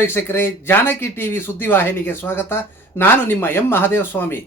ವೀಕ್ಷಕರೇ, ಜಾನಕಿ ಟಿವಿ ಸುದ್ದಿವಾಹಿನಿಗೆ ಸ್ವಾಗತ. ನಾನು ನಿಮ್ಮ ಎಂ ಮಹಾದೇವ ಸ್ವಾಮಿ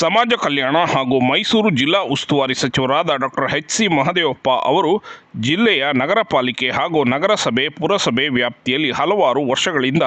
ಸಮಾಜ ಕಲ್ಯಾಣ ಹಾಗೂ ಮೈಸೂರು ಜಿಲ್ಲಾ ಉಸ್ತುವಾರಿ ಸಚಿವರಾದ ಡಾಕ್ಟರ್ ಎಚ್ ಸಿ ಮಹದೇವಪ್ಪ ಅವರು ಜಿಲ್ಲೆಯ ನಗರ ಪಾಲಿಕೆ ಹಾಗೂ ನಗರಸಭೆ, ಪುರಸಭೆ ವ್ಯಾಪ್ತಿಯಲ್ಲಿ ಹಲವಾರು ವರ್ಷಗಳಿಂದ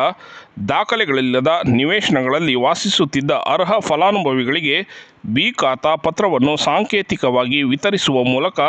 ದಾಖಲೆಗಳಿಲ್ಲದ ನಿವೇಶನಗಳಲ್ಲಿ ವಾಸಿಸುತ್ತಿದ್ದ ಅರ್ಹ ಫಲಾನುಭವಿಗಳಿಗೆ ಬಿ ಖಾತಾ ಪತ್ರವನ್ನು ಸಾಂಕೇತಿಕವಾಗಿ ವಿತರಿಸುವ ಮೂಲಕ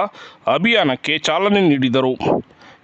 ಅಭಿಯಾನಕ್ಕೆ ಚಾಲನೆ ನೀಡಿದರು.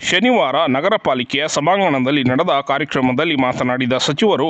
ಶನಿವಾರ ನಗರ ಪಾಲಿಕೆಯ ಸಭಾಂಗಣದಲ್ಲಿ ನಡೆದ ಕಾರ್ಯಕ್ರಮದಲ್ಲಿ ಮಾತನಾಡಿದ ಸಚಿವರು,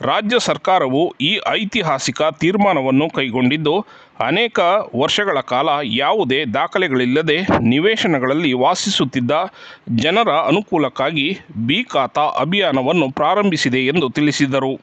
ರಾಜ್ಯ ಸರ್ಕಾರವು ಈ ಐತಿಹಾಸಿಕ ತೀರ್ಮಾನವನ್ನು ಕೈಗೊಂಡಿದ್ದು, ಅನೇಕ ವರ್ಷಗಳ ಕಾಲ ಯಾವುದೇ ದಾಖಲೆಗಳಿಲ್ಲದೆ ನಿವೇಶನಗಳಲ್ಲಿ ವಾಸಿಸುತ್ತಿದ್ದ ಜನರ ಅನುಕೂಲಕ್ಕಾಗಿ ಬಿ ಖಾತಾ ಅಭಿಯಾನವನ್ನು ಪ್ರಾರಂಭಿಸಿದೆ ಎಂದು ತಿಳಿಸಿದರು.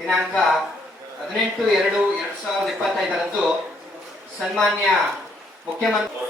ದಿನಾಂಕ ಹದಿನೆಂಟು ಎರಡು ಎರಡ್ ಸಾವಿರದ ಇಪ್ಪತ್ತೈದರಂದು ಸನ್ಮಾನ್ಯ ಮುಖ್ಯಮಂತ್ರಿ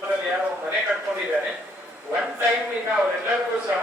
ಗುಂಪಲ್ಲಿ ಯಾರೋ ಮನೆ ಕಟ್ಕೊಂಡಿದ್ದಾರೆ. ಒನ್ ಟೈಮ್ ಈಗ ಅವರೆಲ್ಲರಿಗೂ ಸಹ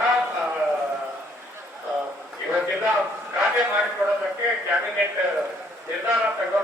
ಇವತ್ತೆಲ್ಲ ಕಾರ್ಯ ಮಾಡಿಕೊಡೋದಕ್ಕೆ ಕ್ಯಾಬಿನೆಟ್ ನಿರ್ಧಾರ ತಗೋ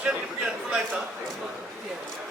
Christian, Dank fly, sir. Yeah.